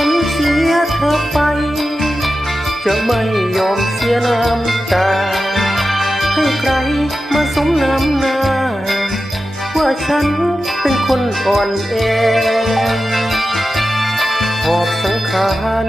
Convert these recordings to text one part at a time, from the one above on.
ันเสียเธอไป จะไม่ยอมเสียน้ำตา ให้ใครมาสมน้ำหน้า ว่าฉันเป็นคนอ่อนแอหอบสังขาร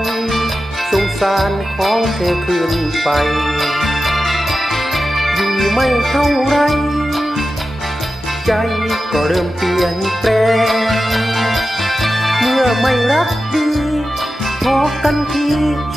สงสารของเธอคืนไป อยู่ไม่เท่าไร ใจก็เริ่มเปลี่ยนแปลง เมื่อไม่รักดี กันที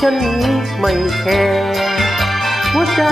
ฉันนี้ไม่แคร์หัวใจ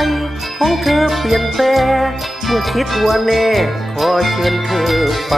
ของเธอเปลี่ยนแปลงเมื่อคิดว่าแน่ ขอเชิญเธอไป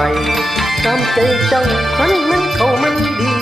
ตามใจจังคันมันเขามันดี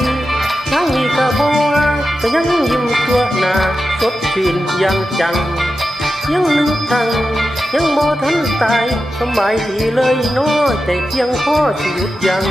ทั้งนี้ก็บอกว่าแต่ยังยิ้มตัวหนาสดชื่นยังจัง ยังนึกทางยังบ่ทันตายสบายดีเลยน้อใจเพียงพอสิหยุดยัง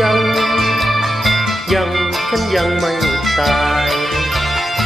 ยังยัง ฉันยังไม่ตาย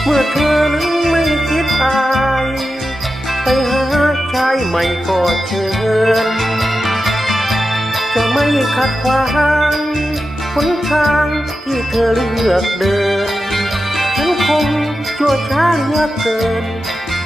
เมื่อเธอนั้นไม่คิดอาย ไปหาชายใหม่ก็เชิญ จะไม่ขัดขวางหนทางที่เธอเลือกเดิน ฉันคงชั่วช้าเหลือเกิน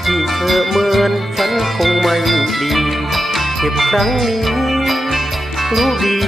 ที่เธอเมินฉันคงไม่ดีเจ็บครั้งนี้ รู้ดี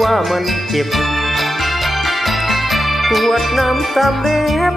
ว่ามันเจ็บ ปวดน้ำตามเล็บ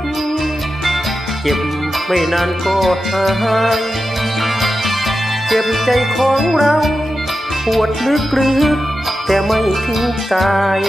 เจ็บไม่นานก็หายเจ็บใจของเรา ปวดลึกๆแต่ไม่ถึงตาย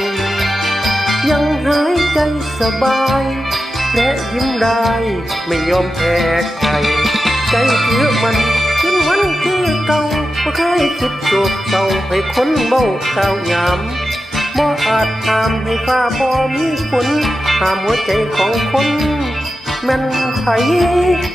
ยังหายใจสบาย และยิ้มได้ไม่ยอมแพ้ใคร ใจเถือมันขึ้นวันคือเก่าบ่เคยคิดโศกเศร้าให้คนเบ้าก้ายาม บ่อาจห้ามให้ฟ้าบ่มีฝนห้ามหัวใจของคนแม่นไผ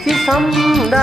ที่ซ้ำใด